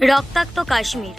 রক্তাক্ত কাশ্মীর।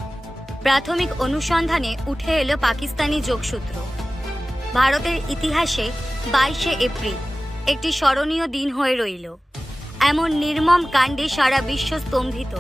প্রাথমিক অনুসন্ধানে উঠে এলো পাকিস্তানি যোগসূত্র। ভারতের ইতিহাসে বাইশে এপ্রিল একটি স্মরণীয় দিন হয়ে রইল। এমন নির্মম কাণ্ডে সারা বিশ্ব স্তম্ভিত।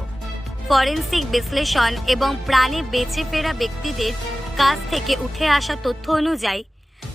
ফরেন্সিক বিশ্লেষণ এবং প্রাণে বেঁচে ফেরা ব্যক্তিদের কাছ থেকে উঠে আসা তথ্য অনুযায়ী,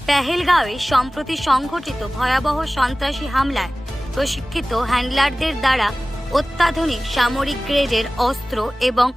পেহেলগাঁওয়ে সম্প্রতি সংঘটিত ভয়াবহ সন্ত্রাসী হামলায় প্রশিক্ষিত হ্যান্ডলারদের দ্বারা অত্যাধুনিক সামরিক গ্রেডের অস্ত্র এবং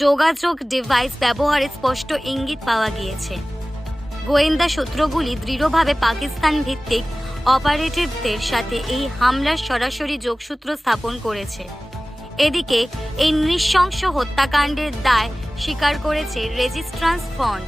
যোগাযোগ ডিভাইস ব্যবহারে স্পষ্ট ইঙ্গিত পাওয়া গিয়েছে। গোয়েন্দা সূত্রগুলি দৃঢ়ভাবে পাকিস্তান ভিত্তিক অপারেটিভদের সাথে এই হামলার সরাসরি যোগসূত্র স্থাপন করেছে। এদিকে, এই নৃশংস হত্যাকাণ্ডের দায় স্বীকার করেছে রেজিস্ট্রান্স ফন্ড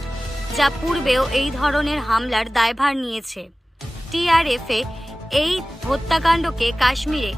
যা পূর্বেও এই ধরনের হামলার দায়ভার নিয়েছে। টিআরএফএ এই হত্যাকাণ্ডকে কাশ্মীরে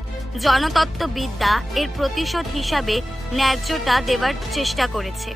জনতত্ত্ববিদ্যা এর প্রতিশোধ হিসাবে ন্যায্যতা দেওয়ার চেষ্টা করেছে।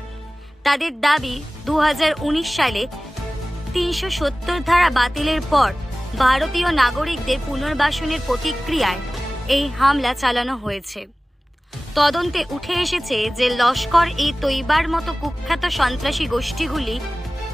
তাদের দাবি দু হাজার উনিশ সালে তিনশো সত্তর ধারা বাতিলের পর ভারতীয় নাগরিকদের পুনর্বাসনের প্রতিক্রিয়ায় এই হামলা চালানো হয়েছে। তদন্তে উঠে এসেছে যে লস্কর এই তৈবার মতো কুখ্যাত সন্ত্রাসী গোষ্ঠীগুলি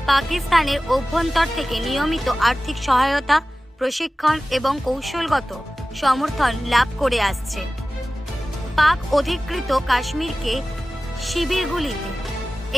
পাকিস্তানের অভ্যন্তর থেকে নিয়মিত আর্থিক সহায়তা প্রশিক্ষণ এবং কৌশলগত সমর্থন লাভ করে আসছে। পাক অধিকৃত কাশ্মীরকে শিবিরগুলিতে।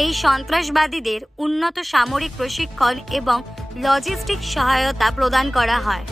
এই সন্ত্রাসবাদীদের উন্নত সামরিক প্রশিক্ষণ এবং লজিস্টিক সহায়তা প্রদান করা হয়।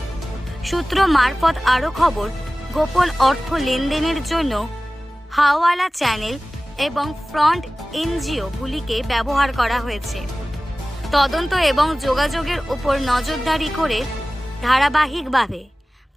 সূত্র মারফত আরও খবর, গোপন অর্থ লেনদেনের জন্য হাওয়ালা চ্যানেল এবং ফ্রন্ট এনজিওগুলিকে ব্যবহার করা হয়েছে। তদন্ত এবং যোগাযোগের উপর নজরদারি করে ধারাবাহিকভাবে,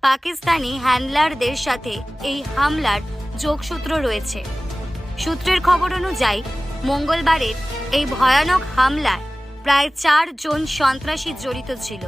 পাকিস্তানি হ্যান্ডলারদের সাথে এই হামলার যোগসূত্র রয়েছে। সূত্রের খবর অনুযায়ী, মঙ্গলবারের এই ভয়ানক হামলায় প্রায় চার জন সন্ত্রাসী জড়িত ছিল,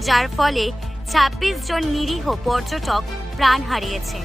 যার ফলে ছাব্বিশ জন নিরীহ পর্যটক প্রাণ হারিয়েছেন।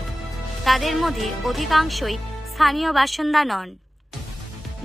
তাদের মধ্যে অধিকাংশই স্থানীয় বাসিন্দা নন।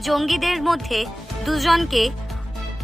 জঙ্গিদের মধ্যে দুজনকে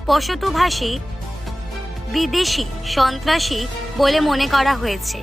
পশতুভাষী বিদেশি সন্ত্রাসী বলে মনে করা হয়েছে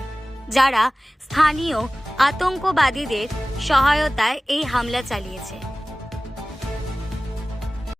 যারা স্থানীয় আতঙ্কবাদীদের সহায়তায় এই হামলা চালিয়েছে।